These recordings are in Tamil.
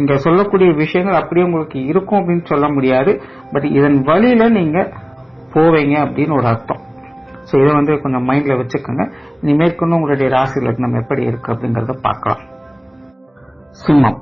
இங்க சொல்லக்கூடிய விஷயங்கள் அப்படியே உங்களுக்கு இருக்கும் அப்படின்னு சொல்ல முடியாது. பட் இதன் வழியில நீங்க போவீங்க அப்படின்னு ஒரு அர்த்தம். சோ இதை வந்து கொஞ்சம் மைண்ட்ல வச்சுக்கோங்க. இனி மேற்கொண்டு உங்களுடைய ராசி லக்னம் எப்படி இருக்கு அப்படிங்கிறத பார்க்கலாம். சிம்மம்.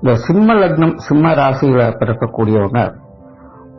இந்த சிம்ம லக்னம் சிம்ம ராசியில பிறக்கக்கூடியவங்க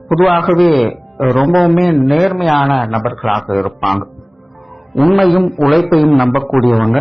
பொதுவாகவே ரொம்பவுமே நேர்மையான நபர்களாக இருப்பாங்க. உண்மையும் உழைப்பையும் நம்பக்கூடியவங்க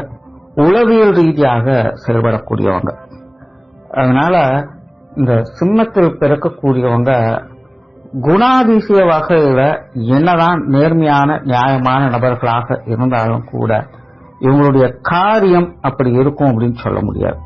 உளவியல் ரீதியாக செயல்படக்கூடியவங்க. அதனால இந்த சிம்மத்தில் பிறக்கக்கூடியவங்க குணாதிசய வகையில என்னதான் நேர்மையான நியாயமான நபர்களாக இருந்தாலும் கூட இவங்களுடைய காரியம் அப்படி இருக்கும் அப்படின்னு சொல்ல முடியாது.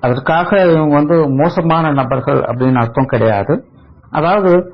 அதற்காக இவங்க வந்து மோசமான நபர்கள் அப்படின்னு அர்த்தம் கிடையாது. அதாவது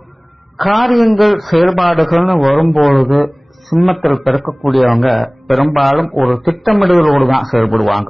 காரியங்கள் செயல்பாடுகள்னு வரும்பொழுது சிம்மத்தில் பிறக்கக்கூடியவங்க பெரும்பாலும் ஒரு திட்டமிடுதலோடு தான் செயல்படுவாங்க.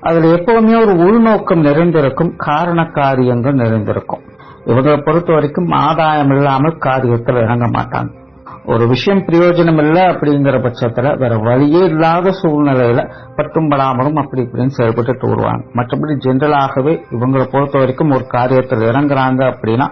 அதுல எப்பவுமே ஒரு உள்நோக்கம் நிறைந்திருக்கும் காரண காரியங்கள் நிறைந்திருக்கும். இவங்களை பொறுத்த வரைக்கும் ஆதாயம் இல்லாமல் காரியத்தில் இறங்க மாட்டாங்க. ஒரு விஷயம் பிரயோஜனம் இல்லை அப்படிங்கிற பட்சத்துல வேற வழியே இல்லாத சூழ்நிலையில பட்டும் படாமலும் அப்படி இப்படின்னு செயல்பட்டு வருவாங்க. மற்றபடி ஜென்ரலாகவே இவங்களை பொறுத்த வரைக்கும் ஒரு காரியத்தில் இறங்குறாங்க அப்படின்னா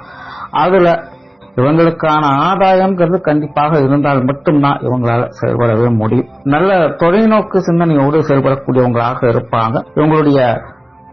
அதுல இவங்களுக்கான ஆதாயம்ங்கிறது கண்டிப்பாக இருந்தால் மட்டும்தான் இவங்களால செயல்படவே முடியும். நல்ல தொலைநோக்கு சிந்தனையோடு செயல்படக்கூடியவங்களாக இருப்பாங்க. இவங்களுடைய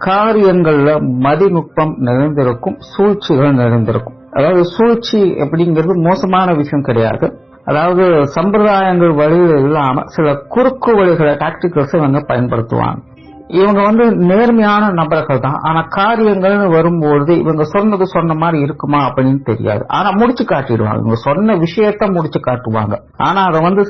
காரியங்கள்ல மதிநுட்பம் நிறைந்திருக்கும் சூழ்ச்சிகள் நிறைந்திருக்கும். அதாவது சூழ்ச்சி அப்படிங்கிறது மோசமான விஷயம் கிடையாது. அதாவது சம்பிரதாயங்கள் வழியில் இல்லாம சில குறுக்கு வழிகளை டாக்டிகல்ஸ் இவங்க பயன்படுத்துவாங்க. இவங்க வந்து நேர்மையான நபர்கள் தான். ஆனா காரியங்கள்னு வரும்பொழுது இவங்க சொன்னது சொன்ன மாதிரி இருக்குமா அப்படின்னு தெரியாது. ஆனா முடிச்சு காட்டிடுவாங்க. இவங்க சொன்ன விஷயத்த முடிச்சு காட்டுவாங்க. ஆனா அதை வந்து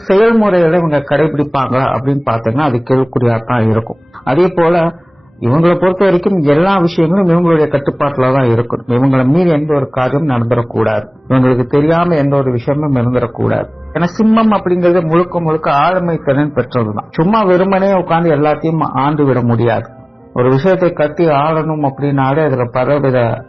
செயல்முறையில இவங்க கடைபிடிப்பாங்களா அப்படின்னு பாத்தீங்கன்னா அது கேள்விக்குறியா தான் இருக்கும். அதே போல இவங்களை பொறுத்த வரைக்கும் எல்லா விஷயங்களும் இவங்களுடைய கட்டுப்பாட்டில் தான் இருக்கணும். இவங்களை மீறி எந்த ஒரு காரியம் நடந்துடக்கூடாது. இவங்களுக்கு தெரியாம எந்த ஒரு விஷயமும் இருந்துடக்கூடாது. ஏன்னா சிம்மம் அப்படிங்கறது முழுக்க முழுக்க ஆளுமை திறன் பெற்றதுதான். சும்மா வெறுமனே உட்கார்ந்து எல்லாத்தையும் ஆண்டு விட முடியாது. ஒரு விஷயத்தை கட்டி ஆளணும் அப்படின்னாலே அதுல பலவித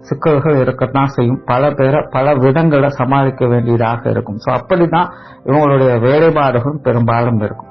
சிக்கல்கள் இருக்கத்தான் செய்யும். பல பேரை பல விதங்களை சமாளிக்க வேண்டியதாக இருக்கும். சோ அப்படிதான் இவங்களுடைய வேலைபாடுகளும் பெரும்பாலும் இருக்கும்.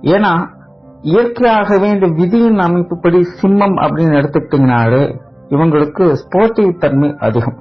ஏன்னா இயற்கையாகவே இந்த விதியின் அமைப்புப்படி சிம்மம் அப்படின்னு எடுத்துக்கிட்டீங்கனாலே இவங்களுக்கு ஸ்போர்ட்டிவ் தன்மை அதிகம்.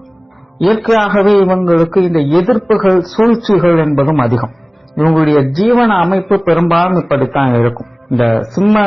இயற்கையாகவே இவங்களுக்கு இந்த எதிர்ப்புகள் சூழ்ச்சிகள் என்பதும் அதிகம். இவங்களுடைய ஜீவன அமைப்பு பெரும்பாலும் இப்படித்தான் இருக்கும். இந்த சிம்ம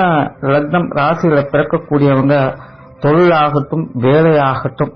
லக்னம் ராசியில பிறக்கக்கூடியவங்க தொழிலாகட்டும் வேலையாகட்டும்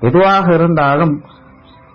எதுவாக இருந்தாலும்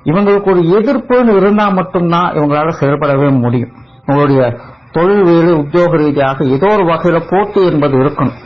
இவங்களுக்கு ஒரு எதிர்ப்புன்னு இருந்தா மட்டும்தான் இவங்களால செயல்படவே முடியும். உங்களுடைய தொழில் வேலை உத்தியோக ரீதியாக ஏதோ ஒரு வகையில போட்டி என்பது இருக்கணும்.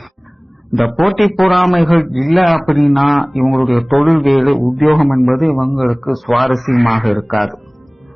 இந்த போட்டி பொறாமைகள் இல்ல அப்படின்னா இவங்களுடைய தொழில் வேலை உத்தியோகம் என்பது இவங்களுக்கு சுவாரஸ்யமாக இருக்காது.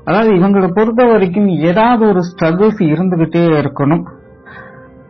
அதாவது இவங்களை பொறுத்த வரைக்கும் ஏதாவது ஒரு ஸ்ட்ரகிள்ஸ் இருந்துகிட்டே இருக்கணும்.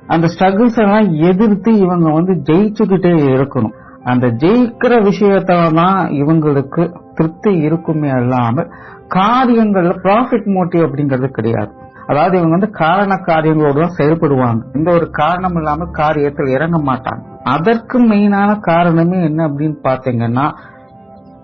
அந்த ஸ்ட்ரகிள்ஸ் எல்லாம் எதிர்த்து இவங்க வந்து ஜெயிச்சுக்கிட்டே இருக்கணும். அந்த ஜெயிக்கிற விஷயத்தான் இவங்களுக்கு திருப்தி இருக்குமே இல்லாமல் காரியங்கள்ல ப்ராஃபிட் மோட்டிவ் அப்படிங்கிறது கிடையாது. அதாவது இவங்க வந்து காரண காரியங்களோடு தான் செயல்படுவாங்க. இந்த ஒரு காரணம் இல்லாம காரியத்தில் இறங்க மாட்டாங்க. அதற்கு மெயினான காரணமே என்ன அப்படின்னு பாத்தீங்கன்னா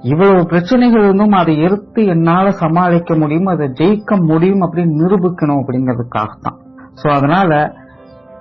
இவ்வளவு பிரச்சனைகள் இருந்தும் அதை எடுத்து என்னால சமாளிக்க முடியும் அதை ஜெயிக்க முடியும் அப்படின்னு நிரூபிக்கணும் அப்படிங்கிறதுக்காகத்தான். சோ அதனால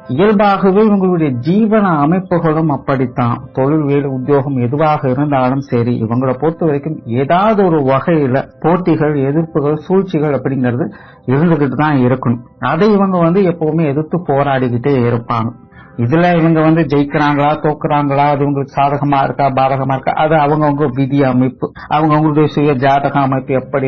இயல்பாகவே இவங்களுடைய ஜீவன அமைப்புகளும் அப்படித்தான். தொழில் வேலை உத்தியோகம் எதுவாக இருந்தாலும் சரி இவங்களை பொறுத்த வரைக்கும் ஏதாவது ஒரு வகையில போட்டிகள் எதிர்ப்புகள் சூழ்ச்சிகள் அப்படிங்கிறது இருந்துகிட்டு தான் இருக்கணும். அதை இவங்க வந்து எப்பவுமே எதிர்த்து போராடிக்கிட்டே இருப்பாங்க. இதுல இவங்க வந்து ஜெயிக்கிறாங்களா தோக்குறாங்களா அது உங்களுக்கு சாதகமா இருக்கா பாதகமா இருக்கா அது அவங்கவுங்க விதி அமைப்பு அவங்கவுங்களுடைய சுய ஜாதக அமைப்பு எப்படி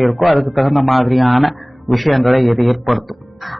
இருக்கோ அதுக்கு தகுந்த மாதிரியான விஷயங்களை இது ஏற்படுத்தும்.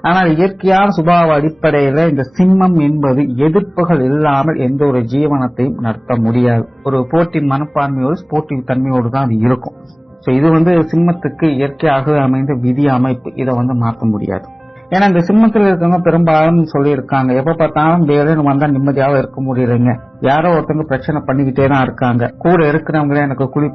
ஆனால் இயற்கையான சுபாவ அடிப்படையில இந்த சிம்மம் என்பது எதிர்ப்புகள் இல்லாமல் எந்த ஒரு ஜீவனத்தையும் நடத்த முடியாது. ஒரு போட்டி மனப்பான்மையோடு போட்டி தன்மையோடு தான் அது இருக்கும். ஸோ இது வந்து சிம்மத்துக்கு இயற்கையாக அமைந்த விதி அமைப்பு. இதை வந்து மாற்ற முடியாது. ஏன்னா இந்த சிம்மத்தில் இருக்கவங்க பெரும்பாலும் சொல்லியிருக்காங்க. எப்ப பார்த்தாலும் வேலைன்னு வந்தா நிம்மதியாக இருக்க முடியலைங்க. யாரோ ஒருத்தவங்க பிரச்சனை பண்ணிக்கிட்டே தான் இருக்காங்க. கூட இருக்கிறவங்களே எனக்கு குழி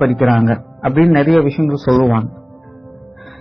பறிக்கிறாங்க அப்படின்னு நிறைய விஷயங்கள் சொல்லுவாங்க.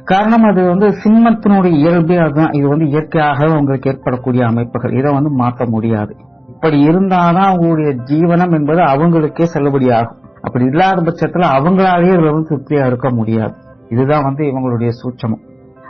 காரணம் அது வந்து சிம்மத்தினுடைய இயல்பே அதுதான். இது வந்து இயற்கையாக உங்களுக்கு ஏற்படக்கூடிய அமைப்புகள். இதை வந்து மாற்ற முடியாது. இப்படி இருந்தாதான் அவங்களுடைய ஜீவனம் என்பது அவங்களுக்கே செல்லுபடியாகும். அப்படி இல்லாத பட்சத்துல அவங்களாலேயே இதுல வந்து திருப்தியா இருக்க முடியாது. இதுதான் வந்து இவங்களுடைய சூட்சமம்.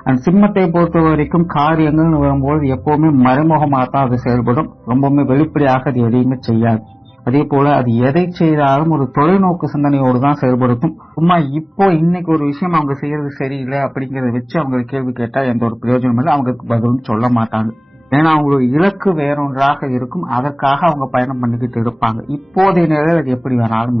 அண்ட் சிம்மத்தை பொறுத்த வரைக்கும் காரியங்கள்னு வரும்போது எப்பவுமே மறைமுகமாக தான் அது செயல்படும். ரொம்பவுமே வெளிப்படையாக அது எதையுமே செய்யாது. அதே போல அது எதை செய்தாலும் ஒரு தொலைநோக்கு சிந்தனையோடு தான் செயல்படுத்தும். சும்மா இப்போ இன்னைக்கு ஒரு விஷயம் அவங்க செய்யறது சரியில்லை அப்படிங்கறத வச்சு அவங்க கேள்வி கேட்டா எந்த ஒரு பிரயோஜனம் இல்லை. அவங்களுக்கு பதிலும் சொல்ல மாட்டாங்க. ஏன்னா அவங்களோட இலக்கு வேறொன்றாக இருக்கும். அதற்காக அவங்க பயணம் பண்ணிக்கிட்டு இருப்பாங்க. இப்போதைய நிலையில் அது எப்படி வேணாலும்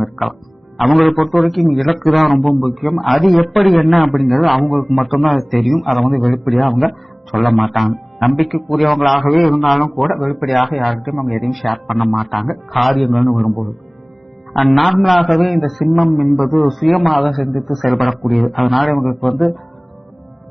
இருக்கலாம். அவங்களை பொறுத்த வரைக்கும் இலக்கு தான் ரொம்ப முக்கியம். அது எப்படி என்ன அப்படிங்கிறது அவங்களுக்கு மட்டும்தான் அது தெரியும். அதை வந்து வெளிப்படையாக அவங்க சொல்ல மாட்டாங்க. நம்பிக்கைக்குரியவங்களாகவே இருந்தாலும் கூட வெளிப்படையாக யார்கிட்டயும் அவங்க எதையும் ஷேர் பண்ண மாட்டாங்க. காரியங்கள்னு வரும்போது அண்ட் நார்மலாகவே இந்த சிம்மம் என்பது சுயமாக சிந்தித்து செயல்படக்கூடியது. அதனால இவங்களுக்கு வந்து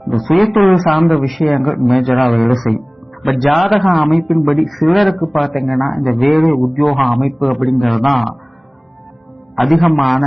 இந்த சுயத்தொழில் சார்ந்த விஷயங்கள் மேஜராக வேலை செய்யும். பட் ஜாதக அமைப்பின்படி சிலருக்கு பார்த்தீங்கன்னா இந்த வேலை உத்தியோக அமைப்பு அப்படிங்கிறது தான் அதிகமான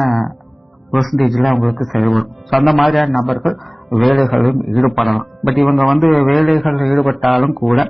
பெர்சன்டேஜில் அவங்களுக்கு செயல்படும். ஸோ அந்த மாதிரியான நபர்கள் வேலைகளிலும் ஈடுபடலாம். பட் இவங்க வந்து வேலைகளில் ஈடுபட்டாலும் கூட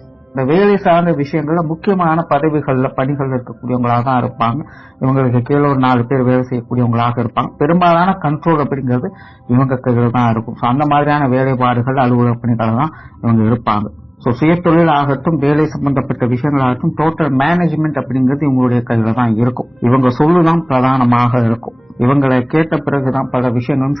இந்த வேலை சார்ந்த விஷயங்கள்ல முக்கியமான பதவிகளில் பணிகள் இருக்கக்கூடியவங்களாக தான் இருப்பாங்க. இவங்களுக்கு கீழே ஒரு நாலு பேர் வேலை செய்யக்கூடியவங்களாக இருப்பாங்க. பெரும்பாலான கண்ட்ரோல் அப்படிங்கிறது இவங்க கையில் தான் இருக்கும். ஸோ அந்த மாதிரியான வேலைப்பாடுகள் அலுவலக பணிகள் தான் இவங்க இருப்பாங்க. ஸோ சுயத்தொழில் ஆகட்டும் வேலை சம்பந்தப்பட்ட விஷயங்களாகட்டும் டோட்டல் மேனேஜ்மெண்ட் அப்படிங்கிறது இவங்களுடைய கையில் தான் இருக்கும். இவங்க சொல்லுதான் பிரதானமாக இருக்கும். இவங்களை கேட்ட பிறகுதான் பல விஷயங்களும்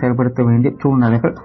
செயல்படுத்த வேண்டிய சூழ்நிலைகள்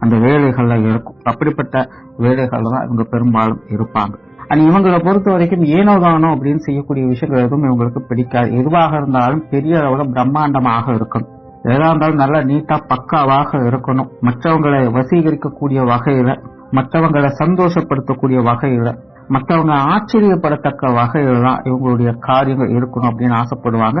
அந்த வேலைகள்ல இருக்கும். அப்படிப்பட்ட வேலைகள்ல தான் இவங்க பெரும்பாலும் இருப்பாங்க. அண்ட் இவங்களை பொறுத்த வரைக்கும் ஏனோதானோ அப்படின்னு செய்யக்கூடிய விஷயங்கள் எதுவும் இவங்களுக்கு பிடிக்காது. எதுவாக இருந்தாலும் பெரிய அளவுல பிரம்மாண்டமாக இருக்கணும். எதா இருந்தாலும் நல்லா நீட்டா பக்காவாக இருக்கணும். மற்றவங்களை வசீகரிக்கக்கூடிய வகையில மற்றவங்களை சந்தோஷப்படுத்தக்கூடிய வகையில மற்றவங்க ஆச்சரியப்படத்தக்க வகையில தான் இவங்களுடைய காரியங்கள் இருக்கணும் அப்படின்னு ஆசைப்படுவாங்க.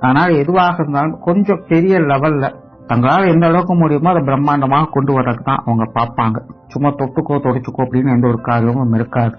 ஆனால் எதுவாக இருந்தாலும் கொஞ்சம் பெரிய லெவல்ல தங்களால் எந்த அளவுக்கு முடியுமோ அதை பிரம்மாண்டமாக கொண்டு வரதுக்கு தான் அவங்க பார்ப்பாங்க. சும்மா தொட்டுக்கோ தொடைச்சுக்கோ அப்படின்னு எந்த ஒரு காரியமும் இருக்காது.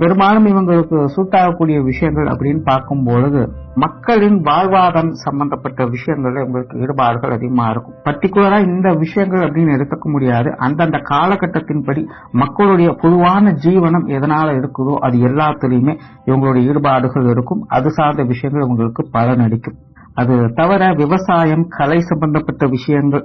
பெரும்பாலும் இவங்களுக்கு சூட்டாகக்கூடிய விஷயங்கள் அப்படின்னு பார்க்கும் பொழுது மக்களின் வாழ்வாதாரம் சம்பந்தப்பட்ட விஷயங்கள்ல இவங்களுக்கு ஈடுபாடுகள் அதிகமா இருக்கும். பர்டிகுலரா இந்த விஷயங்கள் அப்படின்னு எடுத்துக்க முடியாது. அந்தந்த காலகட்டத்தின்படி மக்களுடைய பொதுவான ஜீவனம் எதனால இருக்குதோ அது எல்லாத்துலயுமே இவங்களுடைய ஈடுபாடுகள் இருக்கும். அது சார்ந்த விஷயங்கள் இவங்களுக்கு பலனளிக்கும். அது தவிர விவசாயம் கலை சம்பந்தப்பட்ட விஷயங்கள்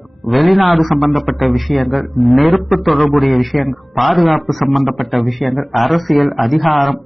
வெளிநாடு சம்பந்தப்பட்ட விஷயங்கள் நெருப்பு தொடர்புடைய விஷயங்கள் பாதுகாப்பு சம்பந்தப்பட்ட விஷயங்கள் அரசியல் அதிகாரம்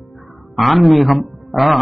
ஆன்மீகம்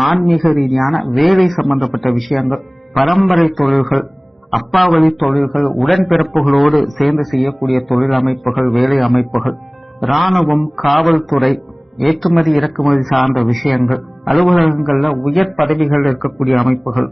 ஆன்மீக ரீதியான வேலை சம்பந்தப்பட்ட விஷயங்கள் பரம்பரை தொழில்கள் அப்பாவளி தொழில்கள் உடன்பிறப்புகளோடு சேர்ந்து செய்யக்கூடிய தொழில் அமைப்புகள் வேலை அமைப்புகள் ராணுவம் காவல்துறை ஏற்றுமதி இறக்குமதி சார்ந்த விஷயங்கள் அலுவலகங்கள்ல உயர் பதவிகள் இருக்கக்கூடிய அமைப்புகள்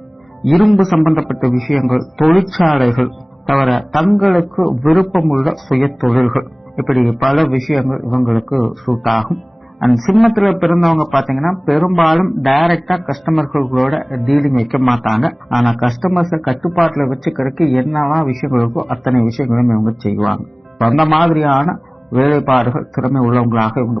இரும்பு சம்பந்தப்பட்ட விஷயங்கள் தொழிற்சாலைகள் தவிர தங்களுக்கு விருப்பமுள்ள சுய தொழில்கள் இப்படி பல விஷயங்கள் இவங்களுக்கு சூட் ஆகும். அண்ட் சிம்மத்தில் பிறந்தவங்க பாத்தீங்கன்னா பெரும்பாலும் டைரக்டா கஸ்டமர்களோட டீலிங் வைக்க மாட்டாங்க. ஆனா கஸ்டமர்ஸ கட்டுப்பாட்டுல வச்சுக்கிறதுக்கு என்னெல்லாம் விஷயங்கள் இருக்கோ அத்தனை விஷயங்களும் இவங்க செய்வாங்க. அந்த மாதிரியான வேலைப்பாடுகள் திறமை உள்ளவங்களாக இவங்க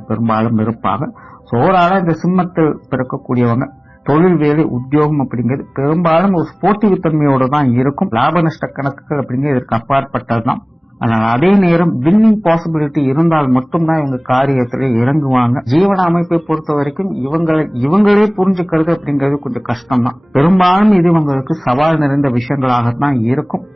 பெரும்பாலும் இருப்பாங்க. சோறால இந்த சிம்மத்தில் பிறக்கக்கூடியவங்க தொழில் வேலை உத்தியோகம் அப்படிங்கிறது பெரும்பாலும் ஒரு போட்டி தன்மையோட தான் இருக்கும். லாப நஷ்ட கணக்குகள் அப்படிங்கிறது இதற்கு அப்பாற்பட்டதுதான். ஆனால் அதே நேரம் வின்னிங் பாசிபிலிட்டி இருந்தால் மட்டும்தான் இவங்க காரியத்தில் இறங்குவாங்க. ஜீவன அமைப்பை பொறுத்த வரைக்கும் இவங்களை இவங்களே புரிஞ்சுக்கிறது அப்படிங்கிறது கொஞ்சம் கஷ்டம் தான் பெரும்பாலும் இது இவங்களுக்கு சவால் நிறைந்த விஷயங்களாகத்தான் இருக்கும்.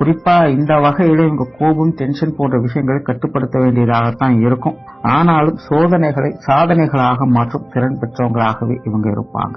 குறிப்பா இந்த வகையில இவங்க கோபம் டென்ஷன் போன்ற விஷயங்களை கட்டுப்படுத்த வேண்டியதாகத்தான் இருக்கும். ஆனாலும் சோதனைகளை சாதனைகளாக மாற்றும் திறன் பெற்றவங்களாகவே இவங்க இருப்பாங்க.